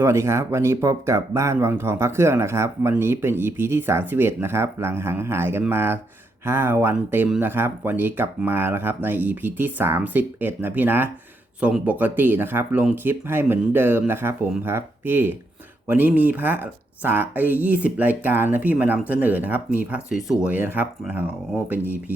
สวัสดีครับ วันนี้พบกับบ้านวังทองพักเครื่องนะครับ วันนี้เป็น EP ที่ 31 นะครับ หลังห่างหายกันมา 5 วันเต็มนะครับ วันนี้กลับมาแล้วครับใน EP ที่ 31 นะพี่นะทรงปกตินะครับ ลงคลิปให้เหมือนเดิมนะครับ ผมครับพี่ วันนี้มีพระสาไอ้ยี่สิบรายการนะพี่มานำเสนอนะครับ มีพระสวยๆนะครับโอ้เป็น EP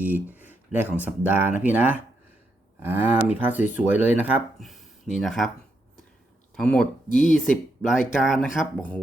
แรกของสัปดาห์นะพี่นะอ่ามีพระสวยๆเลยนะครับ นี่นะครับ ทั้งหมด 20 รายการนะครับ โอ้โห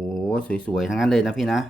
สวย ๆ ทั้งนั้นเลยนะพี่นะ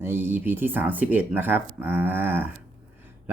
ใน EP ที่ 31 นะครับ อ่า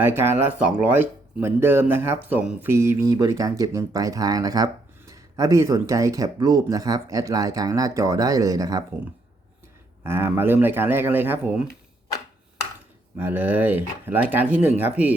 รายการละ 200 เหมือนเดิมนะครับ ส่งฟรี มีบริการเก็บเงินปลายทางนะครับ ถ้าพี่สนใจแคปรูปนะครับ แอดไลน์กลางหน้าจอได้เลยนะครับผม อ่า มาเริ่มรายการแรกกันเลยครับผม มาเลย รายการที่ 1 ครับพี่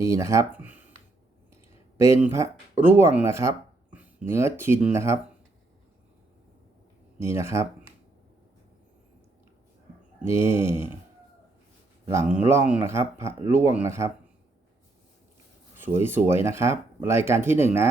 นี่นะครับ เป็นพระร่วงนะครับ เนื้อทินนะครับ นี่นะครับ นี่ หลังล่องนะครับพระล่วงนะครับ สวยๆนะครับ รายการที่หนึ่งนะ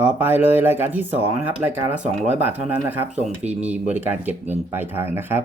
ต่อไปเลยรายการที่สองนะครับ รายการละสองร้อยบาทเท่านั้นนะครับ ส่งฟรีมีบริการเก็บเงินปลายทางนะครับ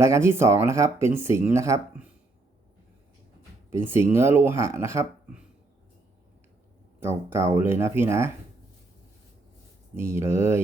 รายการที่สองนะครับ เป็นสิงนะครับ เป็นสิงเนื้อโลหะนะครับ เก่าๆเลยนะพี่นะ นี่เลย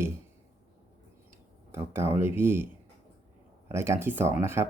เก่าๆเลยพี่ รายการที่สองนะครับ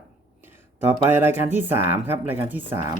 ต่อไปรายการที่สามครับ รายการที่สาม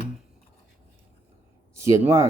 เขียนว่า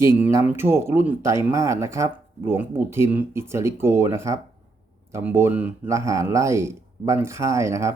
กิ่งนำโชครุ่นไตมาสนะครับ หลวงปู่ทิมอิสริโกนะครับตำบลละหารไร่บ้านค่ายนะครับ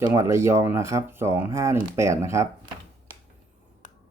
จังหวัดระยองนะครับสองห้าหนึ่งแปดนะครับ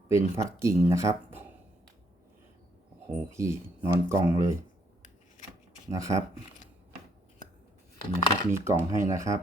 เป็นพักกิ่งนะครับ โอ้โหพี่นอนกล่องเลยนะครับนะครับ มีกล่องให้นะครับ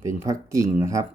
เป็นพักกิ่งนะครับ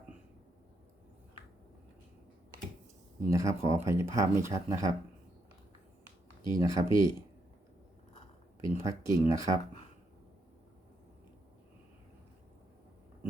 นี่นะครับ ขออภัยภาพไม่ชัดนะครับ นี่นะครับพี่ เป็นพักกิ่งนะครับ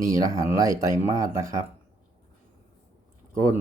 นี่รหัสไล่ไตมาสนะครับ ก้น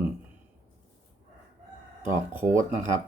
ต่อโค้ดนะครับ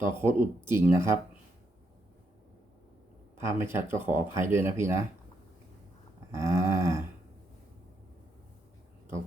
ต่อโค้ดอุดกิ่งนะครับภาพไม่ชัดก็ขออภัยด้วยนะพี่นะ อ่า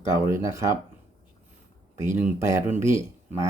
เก่าๆเลยนะครับ ปีหนึ่งแปดรุ่นพี่ มา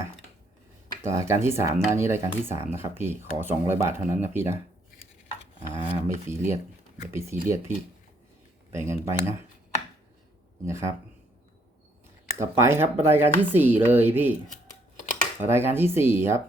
ต่อรายการที่สามนะอันนี้รายการที่สามนะครับพี่ ขอสองร้อยบาทเท่านั้นนะพี่นะ อ่า ไม่ซีเรียสอย่าไปซีเรียสพี่ แบ่งเงินไปนะนี่นะครับ ต่อไปครับรายการที่สี่เลยพี่ รายการที่สี่ครับ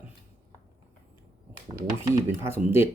โอ้พี่เป็นพระสมเด็จ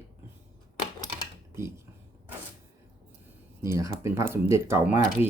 พี่นี่นะครับ เป็นพระสมเด็จเก่ามากพี่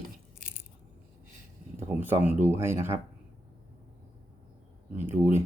เดี๋ยวผมส่องดูให้นะครับนี่ดูดิ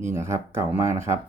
นี่นะครับ เก่ามากนะครับ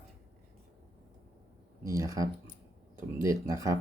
นี่นะครับ สมเด็จนะครับ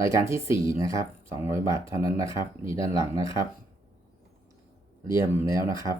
รายการที่สี่นะครับสองร้อยบาทเท่านั้นนะครับ นี่ด้านหลังนะครับเลี่ยมแล้วนะครับ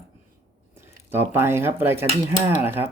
ต่อไปครับรายการที่ห้านะครับ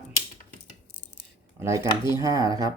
รายการที่ห้านะครับ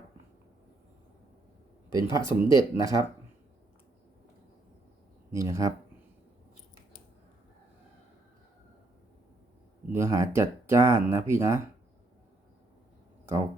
เป็นพระสมเด็จนะครับ นี่นะครับ เนื้อหาจัดจ้านนะพี่นะ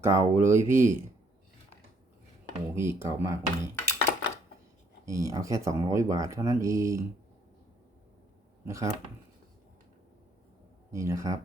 เก่าๆเลยพี่โอ้พี่เก่ามากวันนี้นี่เอาแค่สองร้อยบาทเท่านั้นเองนะครับ นี่นะครับ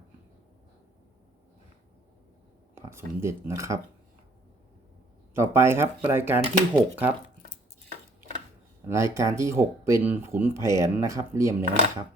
ระสมเด็จนะครับ ต่อไปครับรายการที่หกครับ รายการที่หกเป็นขุนแผนนะครับเลี่ยมแล้วนะครับ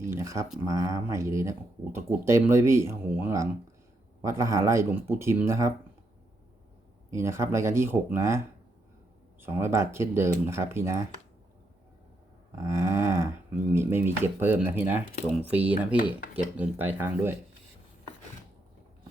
นี่นะครับม้าใหม่เลยนะโอ้โหตะกุดเต็มเลยพี่โอ้โหข้างหลัง วัดละหาไร่หลวงปู่ทิมนะครับ นี่นะครับ รายการที่หกนะสองร้อยบาทเช่นเดิมนะครับ พี่นะอ่าไม่มีไม่มีเก็บเพิ่มนะพี่นะ ส่งฟรีนะพี่ เก็บเงินปลายทางด้วย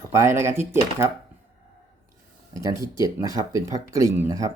ต่อไปรายการที่เจ็ดครับรายการที่เจ็ดนะครับ เป็นพักกลิ่งนะครับ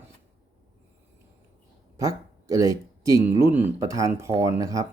พักอะไรกิ่งรุ่นประธานพรนะครับ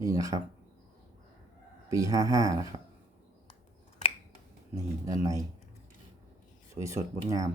นี่นะครับ ปีห้าห้านะครับ นี่ด้านใน สวยสดงดงาม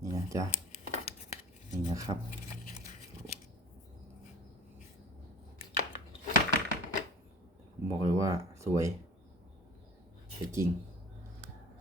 นี่นะจ๊ะ นี่นะครับ บอกเลยว่าสวยสวยจริง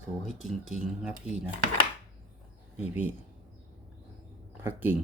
สวยจริง ๆ นะพี่นะ นี่พี่พระกิ่ง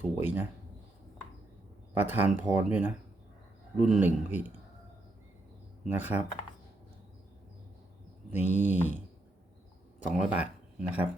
สวยนะ ประธานพรด้วยนะ รุ่นหนึ่งพี่ นะครับ นี่สองร้อยบาทนะครับ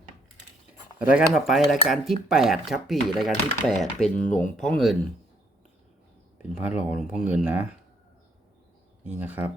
รายการต่อไปรายการที่แปดครับพี่ รายการที่แปดเป็นหลวงพ่อเงิน เป็นพระหล่อหลวงพ่อเงินนะ นี่นะครับ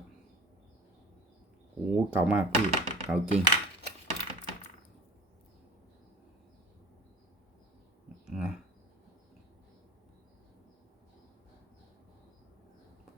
โอ้เก่ามากพี่เก่าจริงนะ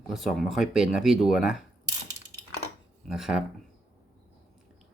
ก็ส่องไม่ค่อยเป็นนะพี่ดูนะนะครับ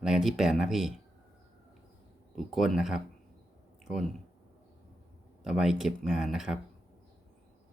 รายการที่แปดนะพี่ ดูก้นนะครับ ก้นต่อไปเก็บงานนะครับ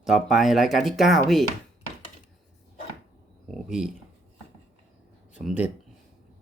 ต่อไปรายการที่เก้าพี่ โหพี่ สมเด็จ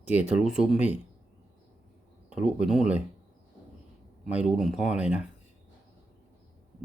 เกตทะลุซุ้มพี่ ทะลุไปนู่นเลย ไม่รู้หลวงพ่ออะไรนะ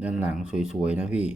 ด้านหลังสวย ๆ นะพี่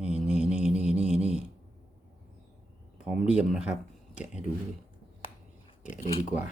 นี่นี่นี่นี่นี่นี่ พร้อมเรียมนะครับ แกะให้ดูเลยแกะเลยดีกว่า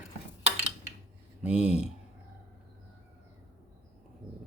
นี่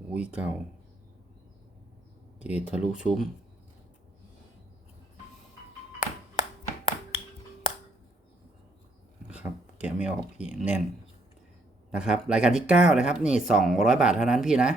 โอ้ยเก่า เกตทะลุซุ้ม แกะไม่ออกพี่แน่นนะครับ รายการที่เก้านะครับ นี่สองร้อยบาทเท่านั้นพี่นะ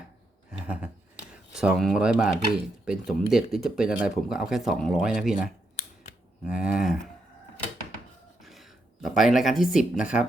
สองร้อยบาทพี่ เป็นสมเด็จหรือจะเป็นอะไรผมก็เอาแค่สองร้อยนะพี่นะอ่าต่อไปรายการที่สิบนะครับ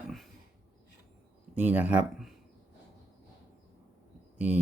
นี่นะครับ นี่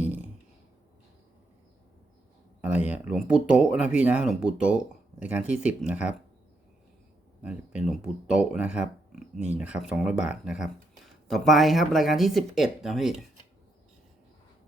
อะไรอะหลวงปู่โตะนะพี่นะ หลวงปู่โตะรายการที่สิบนะครับน่าจะเป็นหลวงปู่โตะนะครับ นี่นะครับสองร้อยบาทนะครับ ต่อไปครับรายการที่สิบเอ็ดนะพี่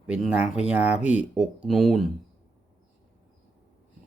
เป็นนางพญาพี่อกนูน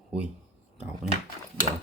หุยเก่าปเนี่ยเดี๋ยว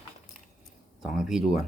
ส่องให้พี่ดูก่อน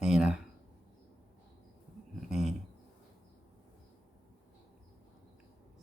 นี่นะ นี่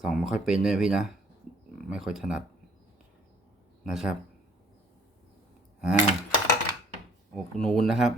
ส่องไม่ค่อยเป็นด้วยพี่นะ ไม่ค่อยถนัดนะครับ อ่าอกนูนนะครับ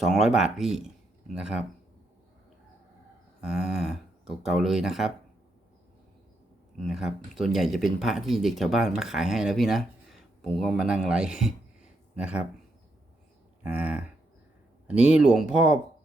สองร้อยบาทพี่นะครับ อ่า เก่าๆเลยนะครับ นะครับ ส่วนใหญ่จะเป็นพระที่เด็กแถวบ้านมาขายให้นะพี่นะ ผมก็มานั่งไลฟ์นะครับ อ่า อันนี้หลวงพ่อ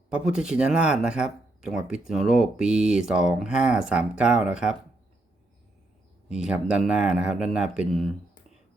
พระพุทธชินราชนะครับ จังหวัดพิษณุโลกปีสองห้าสามเก้านะครับ นี่ครับด้านหน้านะครับ ด้านหน้าเป็น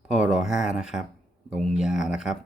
พ่อรอห้านะครับลงยานะครับ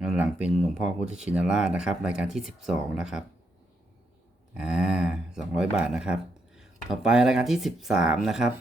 ด้านหลังเป็นหลวงพ่อพุทธชินราชนะครับ รายการที่สิบสองนะครับ อ่าสองร้อยบาทนะครับ ต่อไปรายการที่สิบสามนะครับ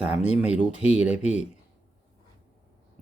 สามนี้ไม่รู้ที่เลยพี่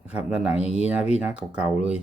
นะครับ ด้านหลังอย่างนี้นะพี่นะเก่าๆเลย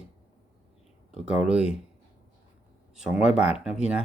เก่าๆเลยสองร้อยบาทนะพี่นะ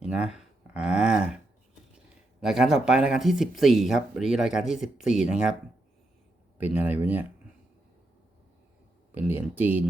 นี่นะ อ่ารายการต่อไปรายการที่สิบสี่ครับวันนี้รายการที่สิบสี่นะครับ เป็นอะไรวะเนี่ย เป็นเหรียญจีน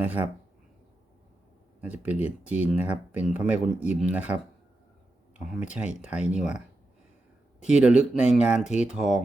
นะครับ น่าจะเป็นเหรียญจีนนะครับ เป็นพระแม่กุนอิมนะครับอ๋อไม่ใช่ไทยนี่หว่า ที่ระลึกในงานเททอง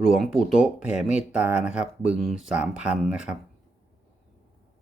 หลวงปู่โต๊ะแผ่เมตตานะครับ บึงสามพันนะครับ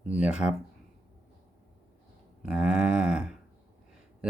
นี่นะครับอ่า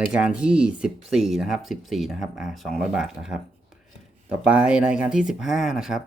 รายการที่สิบสี่นะครับสิบสี่นะครับอ่าสองร้อยบาทนะครับ ต่อไปรายการที่สิบห้านะครับ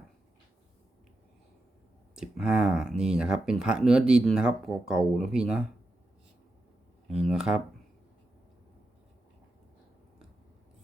สิบห้านี่นะครับ เป็นพระเนื้อดินนะครับเก่าๆนะพี่นะนี่นะครับ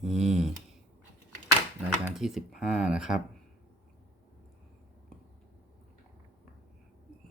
นี่รายการที่สิบห้านะครับ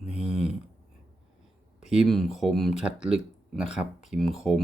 นี่ พิมพ์คมชัดลึกนะครับ พิมพ์คม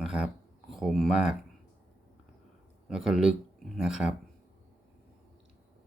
นะครับ คมมาก แล้วก็ลึกนะครับ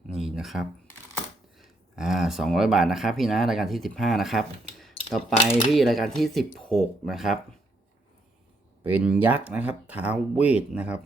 นี่นะครับ อ่าสองร้อยบาทนะครับพี่นะรายการที่สิบห้านะครับ ต่อไปพี่รายการที่สิบหกนะครับ เป็นยักษ์นะครับเท้าเวทนะครับ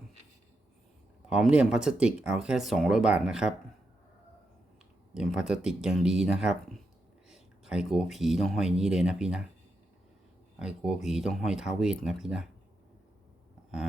พร้อมเลี่ยมพลาสติกเอาแค่สองร้อยบาทนะครับเลี่ยมพลาสติกอย่างดีนะครับ ใครกลัวผีต้องห้อยนี้เลยนะพี่นะใครกลัวผีต้องห้อยท้าวเวทนะพี่นะอ่า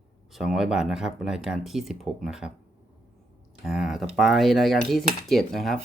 200บาทนะครับ รายการที่16นะครับ อ่าต่อไปรายการที่17นะครับ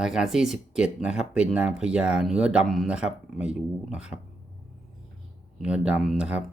รายการที่17นะครับ เป็นนางพญาเนื้อดำนะครับ ไม่รู้นะครับ เนื้อดำนะครับ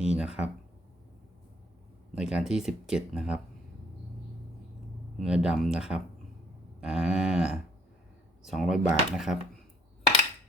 นี่นะครับ รายการที่17นะครับ เนื้อดำนะครับอ่า200บาทนะครับ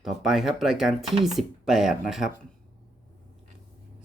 ต่อไปครับรายการที่18นะครับ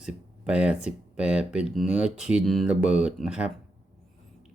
18 18เป็นเนื้อชิ้นระเบิดนะครับ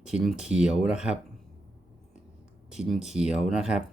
ชิ้นเขียวนะครับ ชิ้นเขียวนะครับ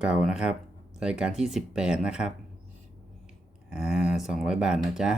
เก่าๆนะครับ รายการที่ 18 นะครับ อ่า200บาทนะจ๊ะ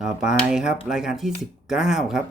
ต่อไปครับรายการที่ 19 ครับ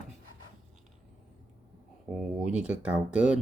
โอ้นี่ก็เก่าเกิน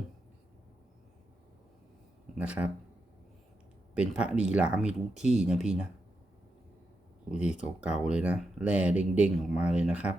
นะครับ เป็นพระลีหลามีทุกที่นะพี่นะดูดิเก่าๆเลยนะแร่เด้งๆออกมาเลยนะครับ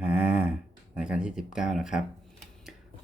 อ่ารายการที่ 19 นะครับ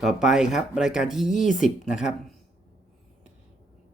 ต่อไปครับรายการที่ 20 นะครับ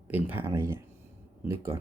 เป็นพระอะไรเนี่ยนึกก่อน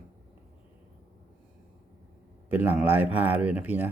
เป็นหลังลายผ้าด้วยนะพี่นะ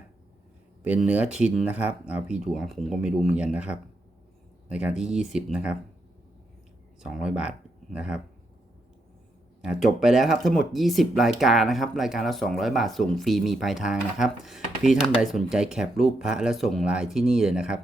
เป็นเนื้อชินนะครับเอาพี่ดูเอาผมก็ไม่รู้เหมือนกันนะครับรายการที่ 20 นะครับ 200 บาทนะครับจบไปแล้วครับทั้งหมด 20 รายการนะครับ รายการละ 200 บาทส่งฟรีมีปลายทางนะครับ พี่ท่านใดสนใจแคปรูปพระและส่งไลน์ที่นี่เลยนะครับ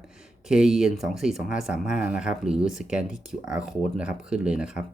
KEN 2 4 2 5 3 5นะครับ หรือสแกนที่ QR code นะครับ ขึ้นเลยนะครับ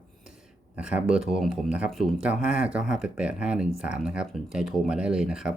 นะครับ เบอร์โทรของผมนะครับ 0 9 5 9 5 8 8 5 1 3 นะครับ สนใจโทรมาได้เลยนะครับ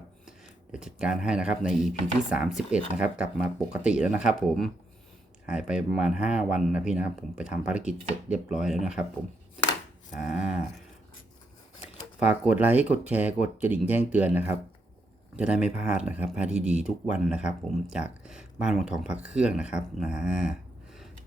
เดี๋ยวจัดการให้นะครับใน EP ที่ 31 นะครับ กลับมาปกติแล้วนะครับ ผม หายไปประมาณ 5 วันนะพี่นะครับ ผมไปทำภารกิจเสร็จเรียบร้อยแล้วนะครับ ผม อ่า ฝากกดไลค์ กดแชร์ กดกระดิ่งแจ้งเตือนนะครับ จะได้ไม่พลาดนะครับพาที่ดีทุกวันนะครับ ผมจากบ้านวังทองพักเครื่องนะครับนะ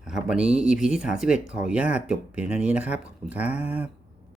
นะครับ วันนี้ EP ที่ 31 ขออนุญาตจบเพียงเท่านี้นะครับ ขอบคุณครับ